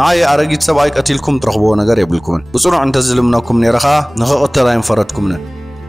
نعي أرجيت سبايك أتيلكم ترخبونا قريبلكم بسرعة أنت زلمناكم نرخا نخوت تلاين فردكمنا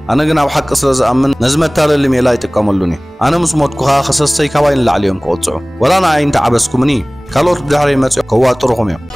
أنا جناب حق أصلا زأمن نزمة تال اللي ميلاي تكملوني أنا مسموت كها خصص تي كواين لعليهم عليهم كوتسو. ولا أنا عين تعبسكمني. كلور دهري مات كوات روحهم يوم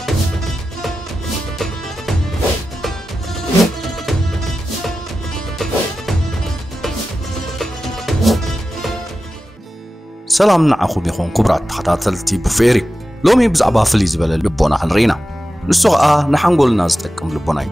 ሰላም ንዓኹም ይኹን ክቡራት ተኸታተልቲ ቡፈሪ ሎሚ ብዛዕባ ፍልይ ዝበለ ልቦና ክንርኢ ኢና ንሱ ከዓ ንሓንጎልና ዝጠቅም ልቦና እዩ።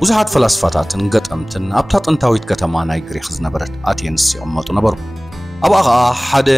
ብዙሓት ፈላስፋታትን ገጠምትን ኣብታ ጥንታዊት ከተማ ናይ ግሪክ ዝነበረት ኣቴንስ ይቕመጡ ነበሩ። ኣብኣ ከዓ ሓደ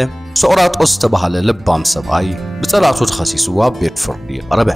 ሶቅራጦስ ዝተባሃለ ልባም ሰብኣይ ብጸላእቱ ተኸሲሱ ኣብ ቤት ፍርዲ ቀረበ።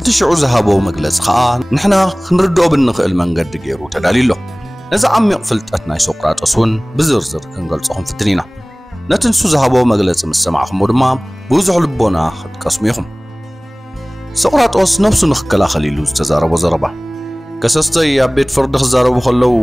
እቲ ሽዑ ዝሃቦ መግለፂ ከዓ ንሕና ክንርድኦ ብንኽእል መንገዲ ገይሩ ተዳልዩሎ ነዚ ዓሚቕ ፍልጠት ናይ ሶቅራጦስ እውን ብዝርዝር ክንገልጾ ክንፍትን ኢና። ነቲ ንሱ ዝሃቦ መግለፂ ምስ ሰማዕኹሞ ድማ ብዙሕ ልቦና ክትቀስሙ ኢኹም ሶቅራጦስ ነፍሱ ንክከላኸል ኢሉ ዝተዛረቦ ዘረባ። ከሰስተይ ኣብ ቤት ፍርዲ ክዛረቡ ከለዉ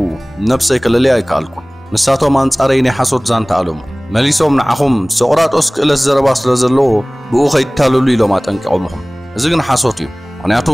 ነብሰይ ከለለይ ኣይከኣልኩን። ንሳቶም ኣንጻረይ ናይ ሓሶት ዛንታ ኣለሙ መሊሶም ንዓኹም ሶቅራጦስ ክእለት ዘረባ ስለ ዘለዎ ብኡ ከይተታለሉ ኢሎም ኣጠንቂቖም ኢኹም እዚ ግን ሓሶት እዩ። ምክንያቱ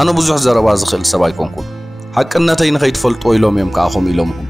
ኣነ ብዙሕ ዘረባ ዝኽእል ሰብ ኣይኮንኩን። ሓቅነተይ ንኸይትፈልጦ ኢሎም እዮም ከኣኹም ኢሎም ኢኹም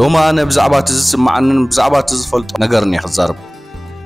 ሎማ ኣነ ብዛዕባ እቲ ዝስማዓንን ብዛዕባ እቲ ዝፈልጦ ነገርኒ ክዛርብ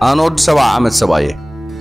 ኣነ ወዲ ዓመት ሰብኣ እየ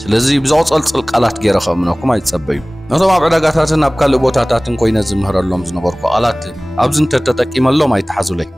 ስለዚ ብዘቕፀልፅል ቃላት ገይረ ከእምነኩም ኣይትጸበዩ ነቶም ኣብ ዕዳጋታትን ኣብ ካልእ ቦታታትን ኮይነ ዝምህረሎም ዝነበርኩ ቃላት ኣብዚ እንተተጠቂመሎም ኣይተሓዙለይ።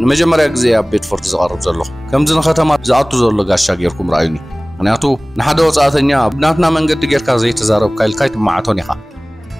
ንመጀመርያ ግዜ ኣብ ቤት ፍርዲ ዝቐርብ ዘለኹ ከምዚ ንኸተማ ዝኣቱ ዘሎ ጋሻ ጌርኩም ረኣዩኒ ምክንያቱ ንሓደ ወፃእተኛ ብናትና መንገዲ ጌርካ ዘይተዛረብካ ኢልካ ይትማዓቶን ኢኻ።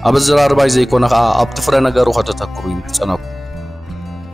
ኣብ ኣዘራርባይ ዘይኮነ ከዓ ኣብቲ ፍረ ነገሩ ከተተክሩ ይምሕፀነኩ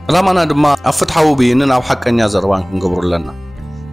ዕላማና ድማ ኣብ ፍትሓዊ ብይንን ኣብ ሓቀኛ ዘረባን ክንገብሩ ኣለና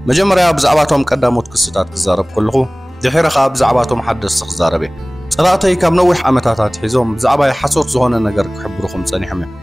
መጀመርያ ብዛዕባቶም ቀዳሞት ክስታት ክዛረብ ከለኹ ድሒረ ከዓ ብዛዕባቶም ሓደስቲ ክዛረብ እየ ጸላእተይ ካብ ነዊሕ ዓመታታት ሒዞም ብዛዕባ ሓሶት ዝኾነ ነገር ክሕብርኩም ጸኒሖም እዮም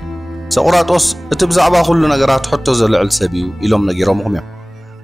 ሰቁራጦስ እቲ ብዛዕባ ኩሉ ነገራት ሕቶ ዘልዕል ሰብ እዩ ኢሎም ነጊሮምኹም እዮም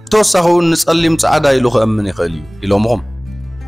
ብተወሳኺ እውን ንጸሊም ጻዕዳ ኢሉ ክእምን ይኽእል እዩ ኢሎምኹም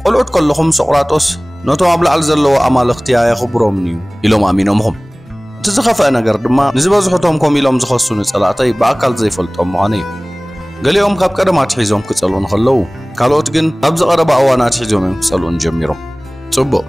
ቆልዑት ከለኹም ሰቁራጦስ ነቶም ኣብ ላዕሊ ዘለዎ ኣማልኽቲ ኣየኽብሮምን እዩ ኢሎም ኣሚኖምኹም እቲ ዝኸፍአ ነገር ድማ ንዝበዝሑቶም ከምኡ ኢሎም ዝኸሱ ንጸላእተይ ብኣካል ዘይፈልጦም ምዃነ እዩ ገሊኦም ካብ ቀደማት ሒዞም ክጸልኡ ንኸለዉ ካልኦት ግን ኣብ ዝቐረባ እዋናት ሒዞም እዮም ክጸልኡን ጀሚሮም ጽቡቕ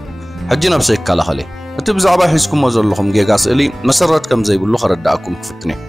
ሕጂ ነብሰይ ይከላኸለ እቲ ብዛዕባ ሒዝኩሞ ዘለኹም ጌጋ ስእሊ መሰረት ከም ዘይብሉ ከረዳእኩም ክፍትን እየ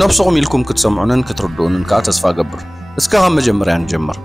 ነብስኹም ኢልኩም ክትሰምዑንን ክትርድኡንን ከዓ ተስፋ ገብር እስከ ካብ መጀመርያ ንጀምር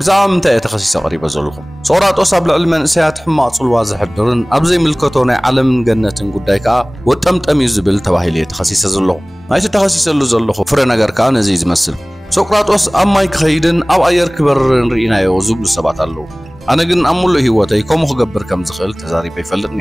ብዛዕባ ምንታይ እየ ተኸሲሰ ቀሪበ ዘለኹም ሶቅራጦስ ኣብ ልዕሊ መንእሰያት ሕማቕ ጽልዋ ዘሕድርን ኣብ ዘይምልከቶ ናይ ዓለምን ገነትን ጉዳይ ከዓ ወጠምጠም እዩ ዝብል ተባሂሉ እየ ተኸሲሰ ዘለኹ ናይቲ ተኸሲሰሉ ዘለኹ ፍረ ነገር ከዓ ነዚ ዝመስል ሶቅራጦስ ኣብ ማይ ክኸይድን ኣብ ኣየር ክበርርን ርኢናዮ ዝብሉ ሰባት ኣለዉ። ኣነ ግን ኣብ ሙሉእ ህይወተይ ከምኡ ክገብር ከም ዝኽእል ተዛሪበ ይፈልጥኒ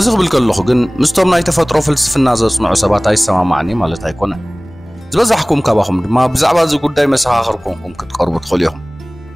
እዚ ክብል ከለኹ ግን ምስቶም ናይ ተፈጥሮ ፍልስፍና ዘጽንዑ ሰባት ኣይሰማማዕኒ ማለት ኣይኮነን። ዝበዛሕኩም ካባኹም ድማ ብዛዕባ እዚ ጉዳይ መሰኻኽር ክትቀርቡ ትኽእሉ ኢኹም።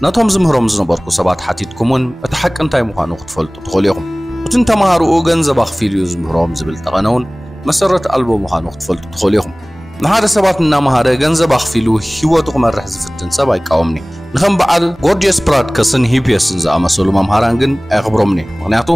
ነቶም ዝምህሮም ዝነበርኩ ሰባት ሓቲትኩም እውን እቲ ሓቂ እንታይ ምዃኑ ክትፈልጡ ትኽእሉ ኢኹም። እቲ ንተምሃርኡ ገንዘብ ኣኽፊሉ እዩ ዝምህሮም ዝብል ጠቐነ እውን መሰረት ኣልቦ ምዃኑ ክትፈልጡ ትኽእሉ ኢኹም ንሓደ ሰባት እናምሃረ ገንዘብ ኣኽፊሉ ሂወቱ ክመርሕ ዝፍትን ሰብ ኣይቃወምኒ ንከም በዓል ጎርጅስ ፕራድከስን ሂፒየስን ዝኣመሰሉ መምሃራን ግን ኣይኽብሮምኒ። ምክንያቱ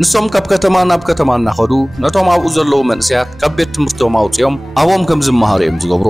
ንሶም ካብ ከተማ ናብ ከተማ እናኸዱ ነቶም ኣብኡ ዘለዉ መንእሰያት ካብ ቤት ትምህርቶም ኣውፅኦም ኣብኦም ከም ዝመሃሩ እዮም ዝገብሮ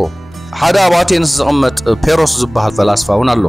ሓደ ኣብ ኣቴንስ ዝቕመጥ ፔሮስ ዝበሃል ፈላስፋ እውን ኣሎ።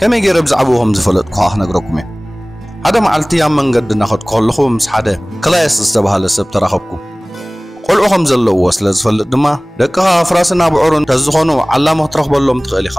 ከመይ ገይረ ብዛዕባኡ ከም ዝፈለጥኩ ከዓ ክነግረኩም እየ። ሓደ መዓልቲ ኣብ መንገዲ እናኸድኩ ከለኹ ምስ ሓደ ክላየስ ዝተባሃለ ሰብ ተራኸብኩ ቆልዑ ከም ዘለውዎ ስለ ዝፈልጥ ድማ ደቅኻ ፍራስና ብዑሩን ተዝኾኑ ዓላማ ክትረኽበሎም ትኽእል ኢኻ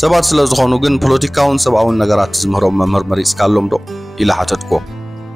ሰባት ስለ ዝኾኑ ግን ፖለቲካውን ሰብኣውን ነገራት ዝምህሮም መምህር መሪፅካሎም ዶ ኢለ ሓተትክዎ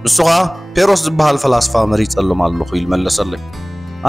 ንሱ ከዓ ፔሮስ ዝበሃል ፈላስፋ መሪፀሎም ኣለኹ ኢሉ መለሰለይ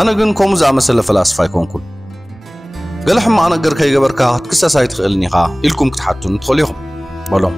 ኣነ ግን ከምኡ ዝኣመሰለ ፈላስፋ ኣይኮንኩን ገለ ሕማቕ ነገር ከይገበርካ ክትክሰስ ኣይትኽእልኒ ኢኻ ኢልኩም ክትሓቱን ትኽእሉ ኢኹም በሎም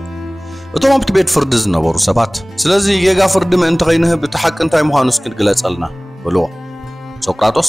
እቶም ኣብቲ ቤት ፍርዲ ዝነበሩ ሰባት ስለዚ ጌጋ ፍርዲ ምእንቲ ከይንህብ እቲ ሓቂ እንታይ ምዃኑ እስክንግለጸልና በልዎ ሶቅራጦስ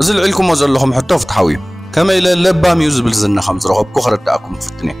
እዚ ልዒልኩሞ ዘለኹም ሕቶ ፍትሓዊ እዩ። ከመይ ኢለ ለባም እዩ ዝብል ዝና ከም ዝረኸብኩ ከረዳእኩም ክፍትን እየ።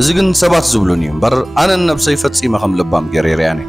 እዚ ግን ሰባት ዝብሉን እዩ። እምበር ኣነ ነብሰይ ፈጺመ ከም ልባም ገይረ የርያኒ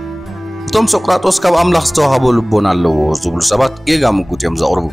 እቶም ሶቅራጦስ ካብ ኣምላኽ ዝተዋሃቦ ልቦና ኣለዎ ዝብሉ ሰባት ጌጋ ምጉት እዮም ዘቕርቡ።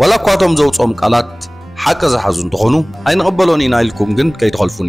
ዋላ እኳ እቶም ዘውፅኦም ቃላት ሓቂ ዝሓዙ እንተኾኑ ኣይንቕበሎን ኢና ኢልኩም ግን ከይትኸልፉኒ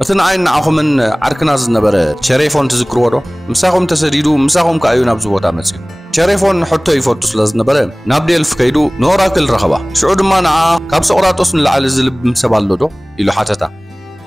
እቲ ንዓይ ንዓኹምን ዓርክና ዝነበረ ቸሬፎን ትዝክርዎ ዶ? ምሳኹም ተሰዲዱ ምሳኹም ከኣዩ ናብዚ ቦታ መፅዩ ቸሬፎን ሕቶ ይፈቱ ስለ ዝነበረ ናብ ዴልፍ ከይዱ ንኦራክል ረኸባ። ሽዑ ድማ ንዓ ካብ ሶቅራጦስ ንላዕሊ ዝልብም ሰብ ኣሎ ዶ? ኢሉ ሓተታ።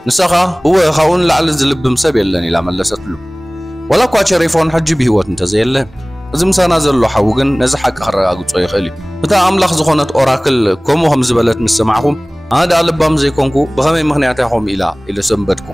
ንሳ እወ ካብኡ ንላዕሊ ዝልብም ሰብ የለን ኢላ መለሰትሉ። ወላ እኳ ቸሪፎን ሕጂ ብሂወት እንተዘየለ። እዚ ምሳና ዘሎ ሓዊ ግን ነዚ ሓቂ ከረጋግጾ ይኽእል እዩ። እታ ኣምላኽ ዝኾነት ኦራክል ከምኡ ከም ዝበለት ምስ ሰማዕኹም ኣነ ዳ ልባም ዘይኮንኩ ብኸመይ ምኽንያት ይኹም ኢላ ኢለ ሰንበድኩ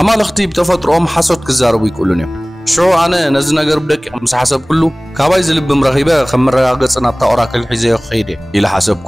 ኣማልኽቲ ብተፈጥሮኦም ሓሶት ክዛረቡ ይክእሉን እዮም። ሽዑ ኣነ ነዚ ነገር ብደቂቕ ምስ ሓሰብኩሉ ካባይ ዝልብም ረኺበ ከም መረጋገፂ ናብታ ኦራክል ሒዘ ክኸይድ ኢለ ሓሰብኩ።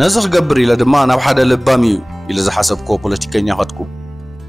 ነዚ ክገብር ኢለ ድማ ናብ ሓደ ልባም እዩ ኢለ ዝሓሰብኮ ፖለቲከኛ ከድኩ።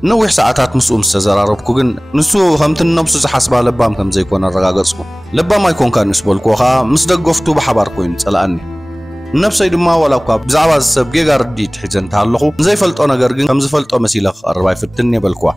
ነዊሕ ሰዓታት ምስኡ ምስ ተዘራረብኩ ግን ንሱ ከምቲ ነብሱ ዝሓስባ ለባም ከም ዘይኮነ ኣረጋገጽኩ ለባም ኣይኮንካ ንስ በልክዎ ከዓ ምስ ደገፍቱ ብሓባር ኮይኑ ጸላኣኒ ነብሰይ ድማ ዋላ እኳ ብዛዕባ ዝሰብ ጌጋ ርዲት ሒዘ እንተሃለኹ ንዘይፈልጦ ነገር ግን ከም ዝፈልጦ መሲለ ክቐርብ ኣይፍትን የበልክዋ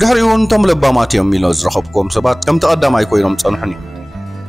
ድሕሪኡ እንቶም ለባማት እዮም ኢሎ ዝረኸብክዎም ሰባት ከም ተቐዳማይ ኮይኖም ጸንሑኒ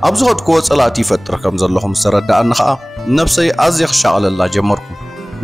ኣብ ዝኸድክዎ ጸላእቲ ይፈጥር ከም ዘለኹም ዝተረዳእኒ ኸዓ ነብሰይ ኣዝየ ክሻቐለላ ጀመርኩ።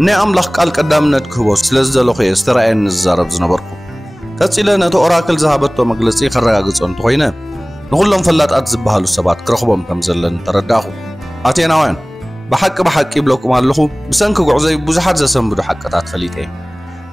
ናይ ኣምላኽ ቃል ቀዳምነት ክህቦ ስለ ዝደለኹ እየ ዝተረኣየኒ ዝዛረብ ዝነበርኩ። ቀፂለ ነቲ ኦራክል ዝሃበቶ መግለፂ ከረጋግጾ እንተኾይነ ንኹሎም ፈላጣት ዝበሃሉ ሰባት ክረኽቦም ከም ዘለኒ ተረዳእኹ። ኣቴናውያን ብሓቂ ብሓቂ ይብለኩም ኣለኹ ብሰንኪ ጉዕዘይ ብዙሓት ዘሰንብዱ ሓቅታት ፈሊጠ እየ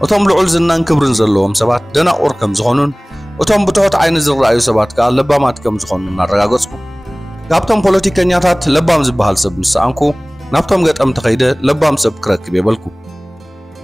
እቶም ልዑል ዝናን ክብርን ዘለዎም ሰባት ደናቑር ከም ዝኾኑን እቶም ብትሑት ዓይኒ ዝረኣዩ ሰባት ከዓ ለባማት ከም ዝኾኑ እናረጋገጽኩ ካብቶም ፖለቲከኛታት ለባም ዝበሃል ሰብ ምስኣንኩ ናብቶም ገጠምቲ ኸይደ ለባም ሰብ ክረክብ የበልኩ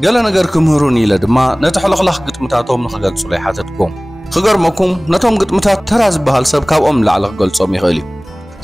ገለ ነገር ክምህሩን ኢለ ድማ ነቲ ሕልኽላኽ ግጥምታቶም ንኽገልጹ ይሓተትኩም ክገርመኩም ነቶም ግጥምታት ተራ ዝበሃል ሰብ ካብኦም ንላዕሊ ክገልጾም ይኽእል እዩ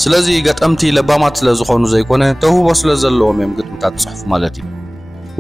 ስለዚ ገጠምቲ ለባማት ስለ ዝኾኑ ዘይኮነ ተውህቦ ስለ ዘለዎም እዮም ግጥምታት ጽሑፍ ማለት እዩ።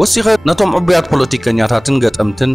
ወሲኸ ነቶም ዕቡያት ፖለቲከኛታትን ገጠምትን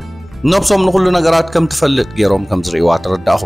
ነብሶም ንኹሉ ነገራት ከም ትፈልጥ ገይሮም ከም ዝርእዋ ተረዳእኹ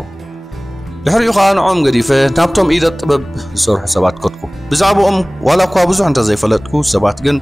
ድሕሪኡ ከዓ ንዖም ገዲፈ ናብቶም ኢደ ጥበብ ዝሰርሑ ሰባት ከትኩ ብዛዕባኦም ዋላ እኳ ብዙሕ እንተዘይፈለጥኩ ሰባት ግን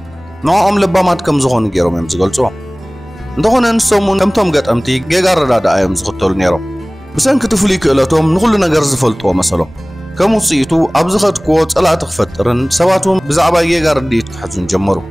ንዖኦም ለባማት ከም ዝኾኑ ገይሮም እዮም ዝገልጽዎ። እንተኾነ ንሶም ከምቶም ገጠምቲ ጌጋ ረዳድኣ እዮም ዝኽተሉ ነይሮም። ብሰንኪ እቲ ፍሉይ ክእለቶም ንኹሉ ነገር ዝፈልጥዎ መሰሎም كموسيتو أبزخت كوت ألا تخفترن سباتهم بزعبا يجارديت حزن جمرو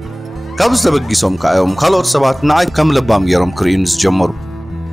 كابز تبقيسهم كأيوم خلوت سبات نعي كم لبام جيرم كرينز جمرو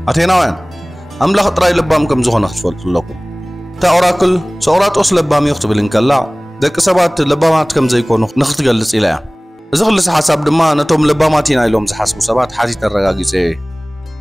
أتينا وين أملاخ تراي لبام كم زخنا خفلت لكم تا أوراكل سورات أصل لبام يخطب لنكلا دك سبات لبامات كم زي كونو نخت جلس إليها زخلس حساب دما نتوم لباماتين أيلوم زحسبوا سبات حاتي ترقاقي زي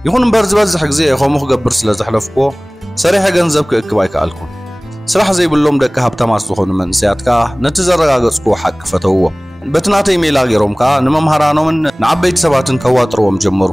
يكون مبرز بزح جزيه خو مخ قبر سلا زحلفكو سريحة جنزب كأكباي كألكم ስራሕ ዘይብሎም ደቂ ሃብታማት ዝኾኑ መንእሰያት ከዓ ነቲ ዘረጋገጽክዎ ሓቂ ፈተውዎ በቲ ናተይ ሜላ ገይሮም ከዓ ንመምሃራኖምን ንዓበይቲ ሰባትን ከዋጥርዎም ጀመሩ።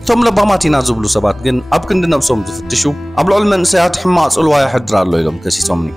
እቶም ለባማት ኢና ዝብሉ ሰባት ግን ኣብ ክንዲ ነብሶም ዝፍትሹ ኣብ ልዕሊ መንእሰያት ሕማቕ ጽልዋ የሕድር ኣሎ ኢሎም ከሲሶምኒ።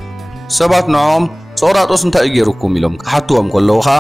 ሰባት ንዖም ሶቅራጦስ እንታይ እዩ ኢሎም ክሓትዎም ከለዉ ከዓ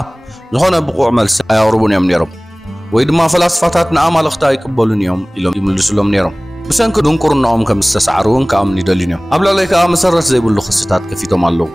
ዝኾነ ብቑዕ መልሲ ኣያቕርቡን እዮም ነይሮም። ወይ ድማ ፈላስፋታት ንኣማልኽቲ ኣይቅበሉን እዮም ኢሎም ይምልሱሎም ነይሮም ብሰንኪ ድንቁርናኦም ከም ዝተሰዓሩ እውን ከኣምኑ ይደልዩን እዮም። ኣብ ልዕለይ ከዓ መሰረት ዘይብሉ ክስታት ከፊቶም ኣለዉ።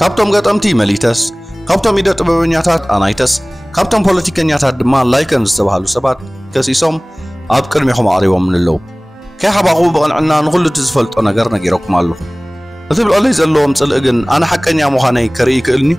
ካብቶም ገጠምቲ መሊተስ ካብቶም ኢደ ጥበበኛታት ኣናይተስ ካብቶም ፖለቲከኛታት ድማ ላይከን ዝተባሃሉ ሰባት ከሲሶም ኣብ ቅድሚኹም ኣቕሪቦም ንለዉ ከይሓባኹ ብቕንዕና ንኹሉ እቲ ዝፈልጦ ነገር ነጊረኩም ኣለኹ እቲ ብልዕለይ ዘለዎም ጽልኢ ግን ኣነ ሓቀኛ ምዃነይ ከርኢ ይክእልኒ?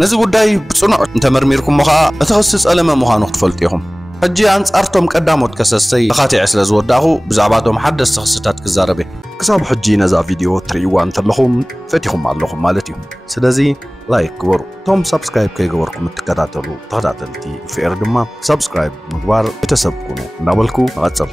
ነዚ ጉዳይ ብጽኑዕ እንተመርሚርኩሞ ከዓ እቲ ክሲ ጸለመ ምዃኑ ክትፈልጡ ኢኹም حجي أنس أرتم قداموت كسستي خاتي عسل زورداخو بزعباتهم حد خصتات كزاربي كساب حجي نزا فيديو تري وان تلخوم فتيهم علىهم مالتيهم سلازي لايك كبروا توم سبسكرايب كي كيغوركم تكتاتلو تغداتلتي في إردما سبسكرايب مقبار بتسبكونو ناولكو غتصل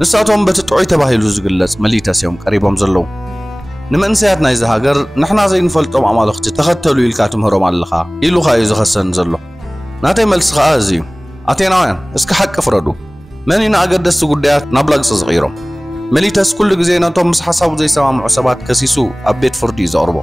نساتهم بتتعوي تباهي لوزق اللاز مليتا سيوم قريبا مزلو زلو نمنسيات نايز هاجر نحنا زي نفلطم عمالوختي تختلوا يلكاتم هرم على الخا يلو خايز خسن زلو ناتي ملس ازيو እዚ እዩ ኣቴናውያን እስኪ ሓቂ ፍረዱ መን ኢና ኣገደስቲ ጉዳያት ናብ ላግፂ ዝቕይሮም መሊተስ ኩሉ ግዜ ነቶም ምስ ሓሳቡ ዘይሰማምዑ ሰባት ከሲሱ ኣብ ቤት ፍርዲ እዩ ዘቕርቦ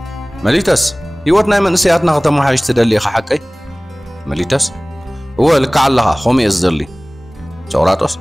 መሊተስ ህይወት ናይ መንእሰያትና ከተመሓይሽ ትደሊ ኢኻ ሓቀይ መሊተስ እወ ልክዕ ኣለኻ ከምኡ እየ ዝደሊ ጨውራጦስ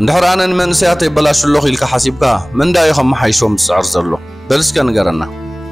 እንድሕር ኣነ ንመንእሰያት የበላሽለኹ ኢልካ ሓሲብካ መንዳ እዩ ከመሓይሾም ዝስዕር ዘሎ በልስከ ንገረና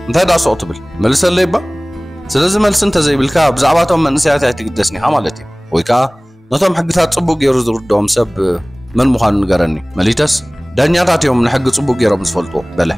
እንታይ ዳስቕ ትብል መልሰለ ይባ ስለዚ መልሲ እንተዘይብልካ ብዛዕባቶም መንእሰያት ኣይትግደስኒ ኢኻ ማለት እዩ ወይ ከዓ ነቶም ሕግታት ጽቡቕ ገይሩ ዝርድኦም ሰብ መን ምዃኑ ንገረኒ። መሊተስ ዳኛታት እዮም ንሕጊ ጽቡቕ ገይሮም ዝፈልጥዎ በለ።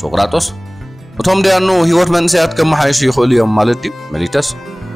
ሶቅራጦስ እቶም ዳያኑ ህይወት መንእሰያት ከመሓይሹ ይኽእሉ እዮም ማለት ድዩ? መሊተስ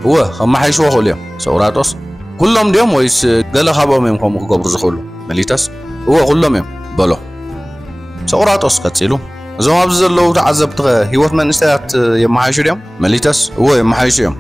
እወ ከመሓይሽዎ ክእሉ እዮም። ሶቅራጦስ ኩሎም ድዮም ወይስ ገለ ካብኦም እዮም ከምኡ ክገብሩ ዝኽእሉ? መሊተስ እወ ኩሎም እዮም። በሎ ሶቅራጦስ ቀፂሉ እዞም ኣብዚ ዘለዉ ተዓዘብቲ ህይወት መንእሰያት የመሓይሹ ድዮም? መሊተስ እወ የመሓይሹ እዮም።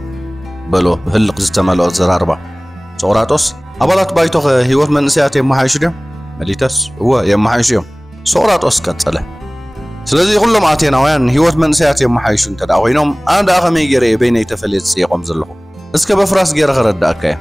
በሎ ብህልኽ ዝተመልኦ ዘራርባ ሶቅራጦስ ኣባላት ባይቶ ህይወት መንእሰያት የመሓይሹ ድዮም? መሊተስ እወ የመሓይሹ እዮም። ሶቅራጦስ ቀጸለ። ስለዚ ኩሎም ኣቴናውያን ሂወት መንእሰያት የመሓይሹ እንተዳ ኮይኖም ኣነ ደኣ ከመይ ገይረ እየ በይነይ ተፈልየ ዝፅየቆም ዘለኹ። እስከ በፍራስ ገይረ ክረዳእካ እየ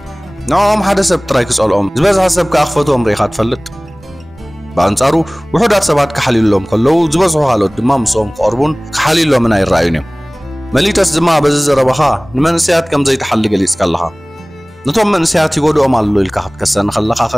ንዖም ሓደ ሰብ ጥራይ ክፀልኦም ዝበዝሐ ሰብ ከዓ ክፈትዎም ርኢኻ ትፈልጥ። ብኣንጻሩ ውሑዳት ሰባት ክሓሊሎም ከለዉ ዝበዝሑ ካልኦት ድማ ምስኦም ክቐርቡን ክሓሊሎምን ኣይረኣዩን እዮም። መሊተስ ድማ በዚ ዘረባኻ ንመንእሰያት ከም ዘይተሓሊ ገሊፅካ ኣለኻ ነቶም መንእሰያት ይጎድኦም ኣሎ ኢልካ ክትከሰኒ ከለኻ ኸ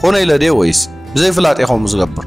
ኮነ ኢለ ደ ወይስ ብዘይፍላጥ ኢኸም ዝገብር?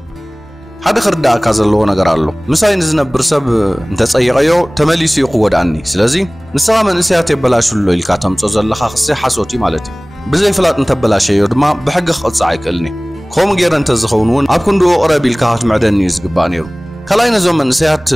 ሓደ ክርዳእካ ዘለዎ ነገር ኣሎ። ምሳይ ንዝነብር ሰብ እንተፀይቐዮ ተመሊሱ እዩ ክወድኣኒ ስለዚ ንስኻ መንእሰያት የበላሽሎ ኢልካ ተምፆ ዘለኻ ክሴ ሓሶት እዩ ማለት እዩ። ብዘይፍላጥ እንተበላሸዮ ድማ ብሕጊ ክቕፅዕ ኣይክእልኒ። ከምኡ ገይረ እንተዝኸውን እውን ኣብ ክንድኡ ቅረብ ኢልካ ክትምዕደኒ እዩ ዝግባእ ነይሩ። ካልኣይ ነዞም መንእሰያት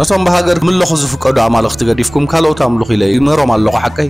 ነቶም ብሃገር ክምለኹ ዝፍቀዱ ኣማልኽቲ ገዲፍኩም ካልኦት ኣምልኹ ኢለ ይምህሮም ኣለኹ ሓቀይ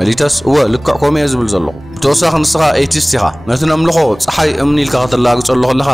መሊተስ እወ ልክዕ ከምኡ እየ ዝብል ዘለኹ ብተወሳኺ ንስኻ ኤቲስት ኢኻ ነቲ ነምልኾ ፀሓይ እምኒ ኢልካ ከተላግፀሉ ከለኻ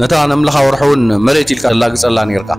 ነታ ነምልኻ ወርሒ እውን መሬት ኢልካ ተላግፀላ ነርካ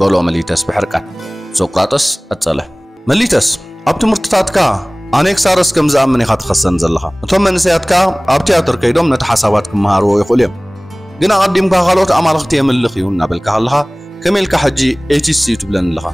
በሎ መሊተስ ብሕርቃን ሶቅራጠስ ቀፀለ መሊተስ ኣብ ትምህርትታትካ ኣኔክሳረስ ከም ዝኣምን ኢኻ ትኸሰን ዘለኻ እቶም መንእሰያትካ ኣብ ቲያትር ከይዶም ነቲ ሓሳባት ክመሃርዎ ይኽእሉ እዮም ግን ኣቐዲምካ ካልኦት ኣማልኽቲ የምልኽ እዩ እናበልካ ከለኻ ከመይ ኢልካ ሕጂ ኤቲስት እዩ ትብለኒ ኣለኻ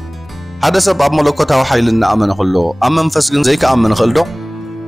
ሓደ ሰብ ኣብ መለኮታዊ ሓይሊ እናኣመነ ከሎ ኣብ መንፈስ ግን ዘይከኣምን ይኽእል ዶ?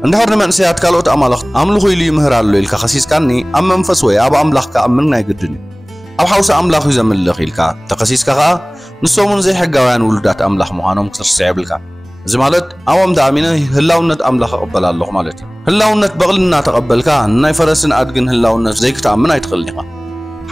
እንድሕር ንመንእሰያት ካልኦት ኣማልኽቲ ኣምልኹ ኢሉ ይምህር ኣሎ ኢልካ ከሲስካኒ ኣብ መንፈስ ወይ ኣብ ኣምላኽ ከኣምን ናይ ግድን እዩ? ኣብ ሓውሲ ኣምላኽ እዩ ዘምልኽ ኢልካ ተኸሲስካ ከዓ ንሶም እውን ዘይሕጋውያን ውሉዳት ኣምላኽ ምዃኖም ክትርስዕ የብልካ። እዚ ማለት ኣብኦም ተኣሚነ ህላውነት ኣምላኽ ኣቕበል ኣለኹ ማለት እዩ። ህላውነት በቕልና ተቐበልካ ናይ ፈረስን ኣድግን ህላውነት ዘይክተኣምን ኣይትኽእልን ኢኻ።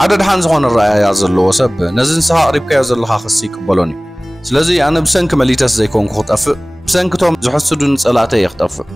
ሓደ ድሓን ዝኾነ ረኣያ ዘለዎ ሰብ ነዚ ንስኻ ኣቕሪብካዮ ዘለኻ ክሲ ይቅበሎን እዩ ስለዚ ኣነ ብሰንኪ መሊተስ ዘይኮንኩ ክጠፍእ ብሰንኪቶም ዝሕስዱን ጸላእተ እየ ክጠፍእ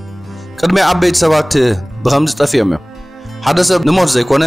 ቅድሚ ዓበይቲ ሰባት ብከምዚ ጠፊኦም እዮም ሓደ ሰብ ንሞት ዘይኮነ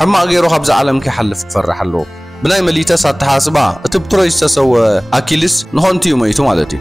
ሕማቕ ገይሩ ካብዚ ዓለም ከይሓልፍ ክፈርሕ ኣለዎ ብናይ መሊተስ ኣተሓስባ እቲ ብትሮይ ዝተሰወ ኣኪልስ ንኾንቲ እዩ ሞይቱ ማለት እዩ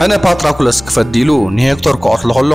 ሕነ ፓትራኩለስ ክፈዲሉ ንሄክቶር ክቐትሎ ከሎ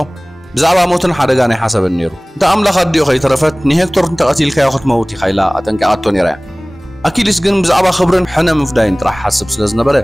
ብዛዕባ ሞትን ሓደጋ ናይ ሓሰበን ነይሩ እንተ ኣምላኽ ኣዲኡ ከይተረፈት ንሄክቶር እንተቐቲልካዮ ክትመውት ኢኻ ኢላ ኣጠንቂቓቶ ነይራ እያ ኣኪልስ ግን ብዛዕባ ክብርን ሕነ ምፍዳይን ጥራሕ ሓስብ ስለ ዝነበረ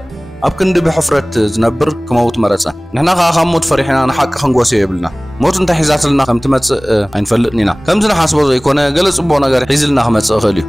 ኣብ ክንዲ ብሕፍረት ዝነብር ክመውት መረፀ። ንሕና ከዓ ካብ ሞት ፈሪሕና ንሓቂ ክንጎስዮ የብልና። ሞት እንታይ ሒዛትልና ከም ትመፅእ ኣይንፈልጥን ኢና ከምዚ ንሓስቦ ዘይኮነ ገለ ፅቡቅ ነገር ሒዝልና ክመፅእ ይኽእል እዩ።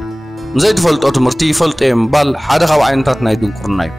ንዘይትፈልጦ ትምህርቲ ይፈልጦ እየ ምባል ሓደ ካብ ዓይነታት ናይ ድንቁርና እዩ።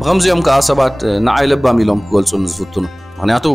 ብከምዚኦም ከዓ ሰባት ንዓይ ኢሎም ክገልፁ ንዝፍትኑ። ምክንያቱ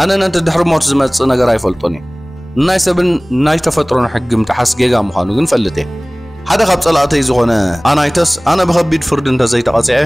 ኣነ ነቲ ድሕሪ ሞት ዝመፅእ ነገር ኣይፈልጦን እየ። ንናይ ሰብን ናይ ተፈጥሮን ሕጊ ምጥሓስ ጌጋ ምዃኑ ግን ፈልጥ እየ። ሓደ ካብ ፀላእተይ ዝኾነ ኣናይተስ ኣነ ብከቢድ ፍርዲ እንተዘይተቐፂዐ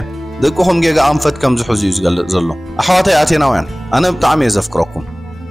ደቅኹም ጌጋ ኣንፈት ከም ዝሕዙ እዩ ዝገልጽ ዘሎ። ኣሕዋተይ ኣቴናውያን ኣነ ብጣዕሚ እየ ዘፍቅረኩም።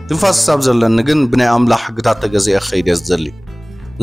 ትንፋስ ክሳብ ዘለኒ ግን ብናይ ኣምላኽ ሕግታት ተገዚአ ክኸይድ እየ ዝደሊ።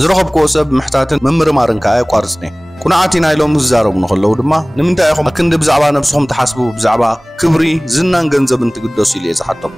ዝረኸብክዎ ሰብ ምሕታትን ምምርማርን ከዓ የቋርፅኒ ቁንዓቲ ናይ ሎሚ ዝዛረቡ ንከለዉ ድማ ንምንታይ ኢኹም ክንዲ ብዛዕባ ነብስኹም ተሓስቡ? ብዛዕባ ክብሪ ዝናን ገንዘብን ትግደሱ ኢሉ እየ ዝሓቶም።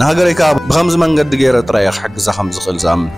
ንሃገረይ ከዓ ብከምዚ መንገዲ ገይረ ጥራይ ክሕግዛ ከም ዝኽእል ዝኣምን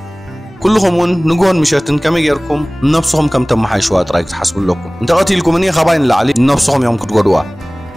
ኩልኹም እውን ንግሆን ምሸትን ከመይ ጌርኩም ነብስኹም ከም ተመሓይሽዋ ጥራይ ክትሓስቡ ኣለኩም እንተቐቲልኩምኒ ኻባይ ንላዕሊ ነብስኹም እዮም ክትጎድዋ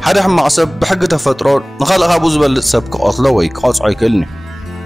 ሓደ ሕማቕ ሰብ ብሕጊ ተፈጥሮ ንኻልእ ካብኡ ዝበልጥ ሰብ ክቐትሎ ወይ ክቐፅዖ ይክእልኒ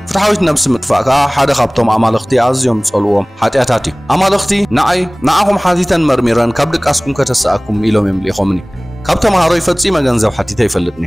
ፍትሓዊት ነብሲ ምጥፋእ ከዓ ሓደ ካብቶም ኣማልኽቲ ኣዝዮም ዝፀልዎም ሓጢኣታት እዩ ኣማልኽቲ ንዓይ ንዓኹም ሓቲተን መርሚረን ካብ ድቃስኩም ከተሰኣኩም ኢሎም የምልኢኹምኒ ካብ ተምሃሮይ ፈፂመ ገንዘብ ሓቲተ ይፈልጥኒ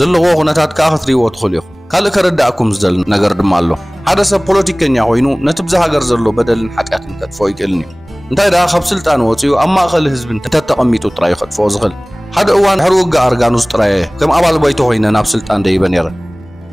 ዘለዎ ኩነታት ከዓ ክትርእይዎ ትኽእሉ ኢኹም ካልእ ከረዳእኩም ዝደሊ ነገር ድማ ኣሎ ሓደ ሰብ ፖለቲከኛ ኮይኑ ነቲ ብዛ ሃገር ዘሎ በደልን ሓጢኣትን ከጥፎ ይክእልኒ እንታይ ደኣ ካብ ስልጣን ወፂኡ ኣብ ማእኸሊ ህዝቢ እንተተቐሚጡ ጥራይ ከጥፍኦ ዝኽእል? ሓደ እዋን ድሕሪ ውግእ ኣርጋኑስ ጥራየ ከም ኣባል ባይቶ ኮይነ ናብ ስልጣን ደይበ ነይረ።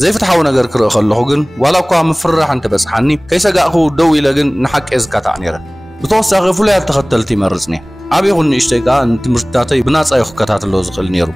ዘይፍትሓዊ ነገር ክርኢ ከለኹ ግን ዋላ እኳ ምፍራሕ እንተበፅሓኒ ከይሰጋእኹ ደው ኢለ ግን ንሓቂ ዝካታዕ ነይረ። ብተወሳኺ ፍሉያት ተኸተልቲ ይመርፅ ነ ዓብ ንእሽተይ ከዓ ንትምህርትታተይ ብናፃ እዩ ክከታተሎ ዝኽእል ነይሩ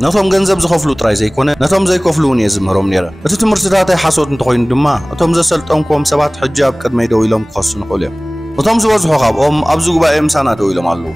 نتوم جنزب زخفلو ترای زیکنه نتوم زیکفلو نیز مهرم نیره ات تمرت داده حسود نتقین دما اتوم زسلت آن کم سبات حجاب کرد میدویلم خاص نقلیم اتوم زواج حقاب آم ابزوج با امسانه دویلم علو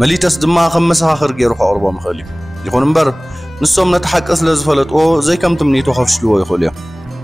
ملیتس دما خمس آخر گیرخ آربا مخالی يكون مبر نسوم نتحق أصل زفلت أو زي كم تمني توخفش لوي خليا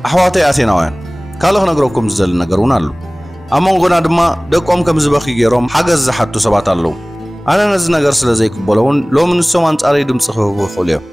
أحواتي أتينا وين كالله نقرأكم زل نقرونا له أما نقولنا دما دكم كم زبخي جيرهم حاجة زحتو سبات اللوم ኣነ ነዚ ነገር ስለ ዘይቅበሎ እውን ሎሚ ንሶም ኣንጻረይ ድምፂ ክህቡ ይኽእሉ እዮም።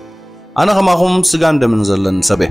ኣነ ከማኹም ስጋን ደምን ዘለኒ ሰብ እየ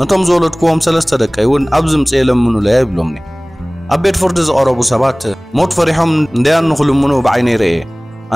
ነቶም ዝወለድክዎም ሰለስተ ደቀይ እውን ኣብዚ ምፅእ ለምኑለያ ይብሎምኒ ኣብ ቤት ፍርዲ ዝቐረቡ ሰባት ሞት ፈሪሖም እንደያን ንኽልምኑ ብዓይነይ ርአ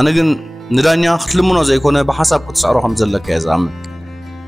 ኣነ ግን ንዳኛ ክትልምኖ ዘይኮነ ብሓሳብ ክትስዕሮ ከም ዘለካ እየ ዝኣምን።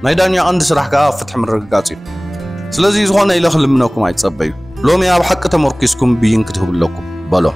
ናይ ዳኛ ቀንዲ ስራሕ ከዓ ፍትሒ ምርግጋፅ እዩ። ስለዚ ዝኾነ ኢለ ክልምነኩም ኣይትፀበዩ ሎሚ ኣብ ሓቂ ተመርኪስኩም ብይን ክትህብለኩም በሎ።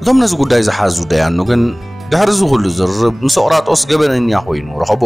እቶም ነዚ ጉዳይ ዝሓዙ ደያኑ ግን ድሕሪ እዚ ኩሉ ዝርርብ ንሶቅራጦስ ገበነኛ ኮይኑ ረኸቦ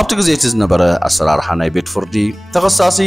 ኣብቲ ግዜ እቲ ዝነበረ ኣሰራርሓ ናይ ቤት ፍርዲ ተኸሳሲ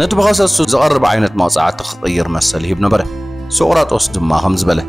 ነቲ ብኸሰሱ ዝቐርብ ዓይነት መቕፃዕቲ ክቕይር መሰል ይህብ ነበረ ሶቅራጦስ ድማ ከም ዝበለ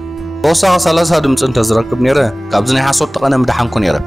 ተወሳኺ 30 ድምፂ እንተዝረክብ ነይረ ካብዚ ናይ ሓሶት ተቐነም ድሓንኩ ነይረ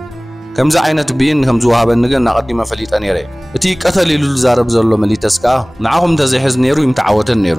ከምዚ ዓይነት ብይን ከም ዝወሃበኒ ግን ኣቐዲመ ፈሊጠ ነይረ እቲ ቀተል ኢሉ ዝዛረብ ዘሎ መሊተስ ከዓ ንዓኹም እንተዘይሕዝ ነይሩ ይምተዓወተን ነይሩ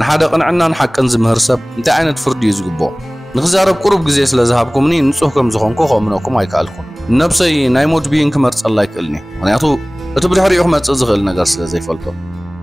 ንሓደ ቅንዕናን ሓቅን ዝምህር ሰብ እንታይ ዓይነት ፍርዲ እዩ ዝግብኦ ንክዛረብ ቁሩብ ግዜ ስለ ዝሃብኩምኒ ንጹህ ከም ዝኾንኩ ከእምነኩም ኣይከኣልኩን ነብሰይ ናይ ሞት ብይን ክመርፀላ ይክእልኒ ምክንያቱ እቲ ብድሕሪኡ ክመፅእ ዝኽእል ነገር ስለ ዘይፈልጦ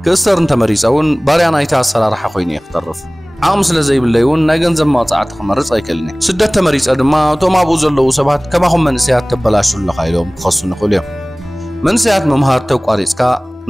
ክእስተር እንተመሪፀ እውን ባርያ ናይቲ ኣሰራርሓ ኮይኑ እየ ክተርፍ ዓቕሚ ስለ ዘይብለይ እውን ናይ ገንዘብ መቕፃዕቲ ክመርፅ ኣይክእልኒ ስደት ተመሪፀ ድማ እቶም ኣብኡ ዘለዉ ሰባት ከማኹም መንእሰያት ተበላሹለካ ኢሎም ክኸሱ ንኽእሉ እዮም መንእሰያት ምምሃር ተቋሪፅካ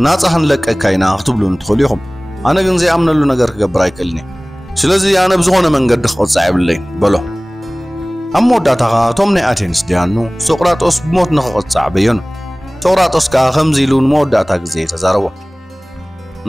ናፃ ክንለቀካ ኢና ክትብሉ ትኽእሉ ኢኹም ኣነ ግን ዘይኣምነሉ ነገር ክገብር ኣይክእልኒ ስለዚ ኣነ ብዝኾነ መንገዲ ክቕፃዕ የብለይ በሎ። ኣብ መወዳእታ ኸ እቶም ናይ ኣቴንስ ድያኑ ሶቅራጦስ ብሞት ንኽቕፃዕ በየኑ። ሶቅራጦስ ከዓ ከምዚ ኢሉ ንመወዳእታ ግዜ ተዛረቦ።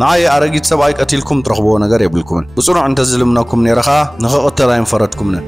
ንዓይ ኣረጊት ሰብኣይ ቀቲልኩም ትረኽብዎ ነገር የብልኩምን። ብፅኑዕ እንተዝልምነኩም ነይረ ከዓ ንኽቕተል ኣይንፈረድኩምንን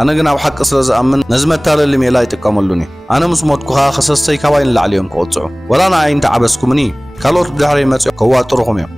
ኣነ ግን ኣብ ሓቂ ስለ ዝኣምን ነዚ መታለሊ ሜላ ይጥቀመሉን እዩ ኣነ ምስ ሞትኩ ከዓ ክሰስተይ ካባይ ንላዕሊ እዮም ክቕፅዑ ወላ ንዓይ እንተዓበስኩምኒ ካልኦት ብድሕሪ መፅኦ ከዋጥሩኹም እዮም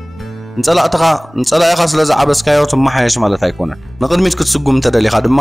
ንጸላእትኻ ንጸላኢኻ ስለ ዝዓበስካዮ ትመሓየሽ ማለት ኣይኮነን። ንቕድሚት ክትስጉም እንተደሊኻ ድማ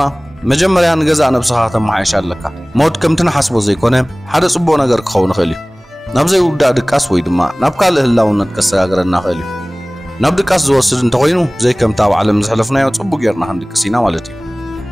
መጀመርያ ንገዛእ ነብስኻ ተመሓየሽ ኣለካ። ሞት ከምቲ ንሓስቦ ዘይኮነ ሓደ ጽቡቕ ነገር ክኸውን ይኽእል እዩ። ናብ ዘይውዳእ ድቃስ ወይ ድማ ናብ ካልእ ህላውነት ከሰጋግረና ክእል እዩ። ናብ ድቃስ ዝወስድ እንተኮይኑ ዘይከምቲ ኣብ ዓለም ዝሕለፍናዮ ጽቡቕ ጌርና ክንድቅስ ኢና ማለት እዩ።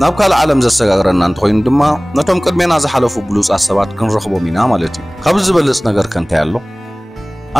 ናብ ካልእ ዓለም ዘሰጋግረና እንተኮይኑ ድማ ነቶም ቅድሜና ዝሓለፉ ብሉፃት ሰባት ክንረኽቦም ኢና ማለት እዩ። ካብ ዝበልፅ ነገር ከንታይ ኣሎ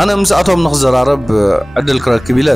ኣነ ምስኣቶም ንክዘራረብ ዕድል ክረክብ ኢለ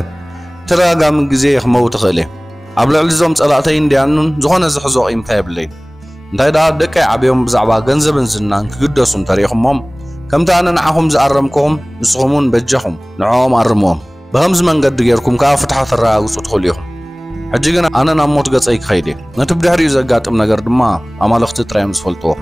ተደጋጋሚ ግዜ ክመውት እኽእል እየ ኣብ ልዕሊ እዞም ጸላእተይ እንድያኑን ዝኾነ ዝሕዞ ቂምካ የብለይን እንታይ ደኣ ደቀይ ዓብዮም ብዛዕባ ገንዘብን ዝናን ክግደሱ እንተሪኢኹሞም ከምቲ ኣነ ንዓኹም ዝኣረምክኹም ንስኹም እውን በጃኹም ንዕኦም ኣርምዎም ብከምዚ መንገዲ ጌርኩም ከዓ ፍትሓ ተረጋግፁ ትኽእሉ ኢኹም ሕጂ ግን ኣነ ናብ ሞት ገፀይ ክኸይድ እየ ነቲ ብድሕሪኡ ዘጋጥም ነገር ድማ ኣማለኽቲ ጥራዮም ዝፈልጥዎ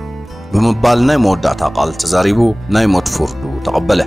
ብምባል ናይ መወዳእታ ቃል ተዛሪቡ ናይ ሞት ፍርዱ ተቐበለ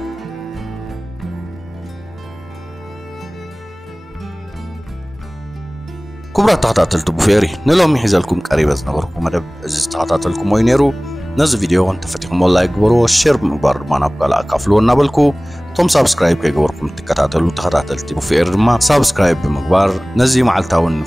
كبرى تحتاتلتو بفيري نلومي حزالكم قريب از نبركم مدب از تحتاتلكم وينيرو نزو فيديو انت فتحكم واللايك برو وشير مبار ما نبقى اكافلو نبلكو توم سابسكرايب سبسكرايب كيغوركم تكتاتلو تحتاتلتي بفير ما سابسكرايب بمغبار نزي معلتاون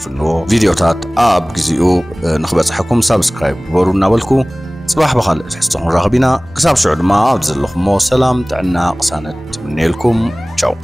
فيديو تات اب جزيو نخبص حكم سابسكرايب برو نبلكو صباح بخال تحسون راغبينا كساب شعود ما عبد زلخمو سلام تعنا قسانت منيلكم تشاو